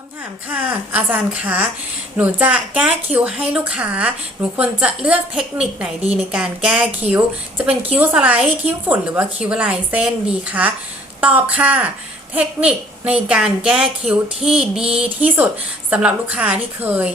คำถามค่ะ อาจารย์คะหนูจะแก้คิ้วให้ลูกค้า หนูควรจะเลือกเทคนิคไหนดีในการแก้คิ้ว จะเป็นคิ้วสไลด์คิ้วฝุ่นหรือว่าคิ้วลายเส้นดีคะตอบค่ะ เทคนิคในการแก้คิ้วที่ดีที่สุดสำหรับลูกค้าที่เคย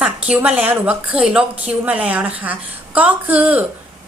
สักคิ้วมาแล้วหรือว่าเคยลบคิ้วมาแล้วนะคะ ก็คือ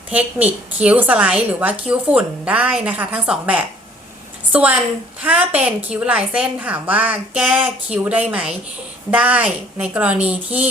เทคนิคคิ้วสไลด์ หรือว่าคิ้วฝุ่นได้นะคะ ทั้งสองแบบ ส่วนถ้าเป็นคิ้วลายเส้นถามว่าแก้คิ้วได้ไหม ได้ในกรณีที่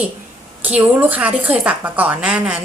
คิ้วลูกค้าที่เคยสักมาก่อนหน้านั้น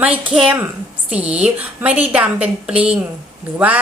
ไม่เข้มสีไม่ได้ดำเป็นปริง หรือว่า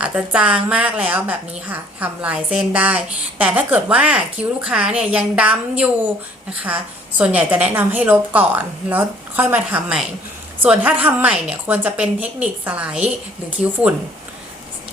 อาจจะจางมากแล้วแบบนี้ค่ะทำลายเส้นได้ แต่ถ้าเกิดว่าคิ้วลูกค้าเนี่ยยังดำอยู่นะคะ ส่วนใหญ่จะแนะนำให้ลบก่อนแล้วค่อยมาทำใหม่ ส่วนถ้าทำใหม่เนี่ยควรจะเป็นเทคนิคสไลด์หรือคิ้วฝุ่น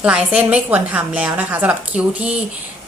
ลายเส้นไม่ควรทำแล้วนะคะสำหรับคิ้วที่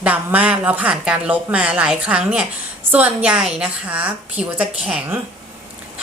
ดำมากแล้วผ่านการลบมาหลายครั้งเนี่ย ส่วนใหญ่นะคะ ผิวจะแข็ง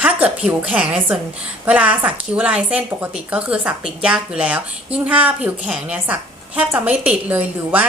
ถ้าเกิดผิวแข็งในส่วนเวลาสักคิ้วลายเส้นปกติก็คือสักติดยากอยู่แล้ว ยิ่งถ้าผิวแข็งเนี่ยสักแทบจะไม่ติดเลยหรือว่า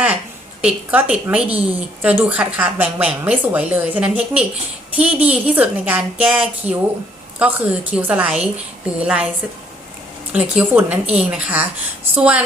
ติดก็ติดไม่ดี จะดูขาดขาดๆแหว่งแหว่งๆไม่สวยเลย ฉะนั้นเทคนิคที่ดีที่สุดในการแก้คิ้วก็คือคิ้วสไลด์หรือลายหรือคิ้วฝุ่นนั่นเองนะคะ ส่วน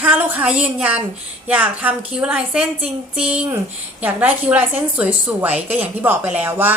ถ้าลูกค้ายืนยัน อยากทำคิ้วลายเส้นจริง ๆ อยากได้คิ้วลายเส้นสวยๆ ก็อย่างที่บอกไปแล้วว่า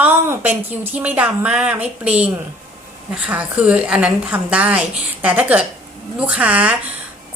ต้องเป็นคิ้วที่ไม่ดำมากไม่ปริงนะคะ คืออันนั้นทำได้ แต่ถ้าเกิดลูกค้า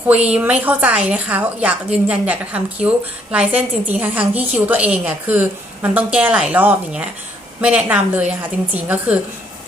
คุยไม่เข้าใจนะคะ อยากยืนยันอยากจะทำคิ้วลายเส้นจริงๆทั้งๆที่คิ้วตัวเองอะคือ มันต้องแก้หลายรอบอย่างเงี้ยไม่แนะนำเลยนะคะ จริงๆก็คือ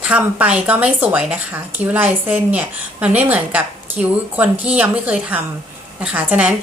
ทำไปก็ไม่สวยนะคะ คิ้วลายเส้นเนี่ยมันไม่เหมือนกับ คิ้วคนที่ยังไม่เคยทำนะคะ ฉะนั้น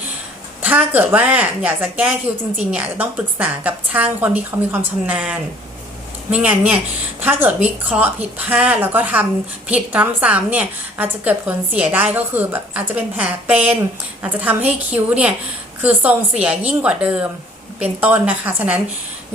ถ้าเกิดว่าอยากจะแก้คิ้วจริงๆเนี่ยจจะต้องปรึกษากับช่างคนที่เขามีความชำนาญไม่งั้นเนี่ย ถ้าเกิดวิเคราะห์ผิดพลาดแล้วก็ทำผิดซ้ำๆเนี่ย อาจจะเกิดผลเสียได้ก็คือแบบอาจจะเป็นแผลเป็น อาจจะทำให้คิ้วเนี่ย คือทรงเสียยิ่งกว่าเดิมเป็นต้นนะคะ ฉะนั้น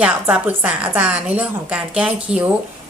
อยากจะปรึกษาอาจารย์ในเรื่องของการแก้คิ้ว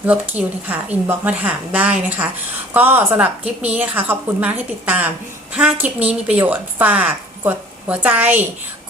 ลบคิวนะคะอินบ็อกมาถามได้นะคะ ก็สำหรับคลิปนี้นะคะขอบคุณมากที่ติดตาม ถ้าคลิปนี้มีประโยชน์ฝากกดหัวใจ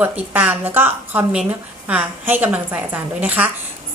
กดติดตามแล้วก็คอมเมนต์มาให้กำลังใจอาจารย์ด้วยนะคะ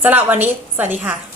สำหรับวันนี้สวัสดีค่ะ